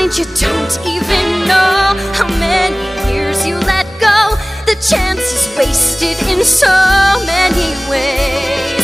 And you don't even know how many years you let go. The chance is wasted in so many ways.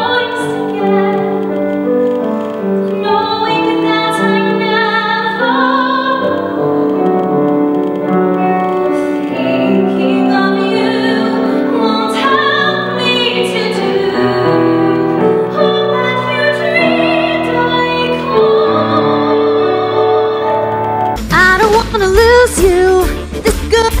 Wanna lose you, this good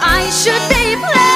I should be playing.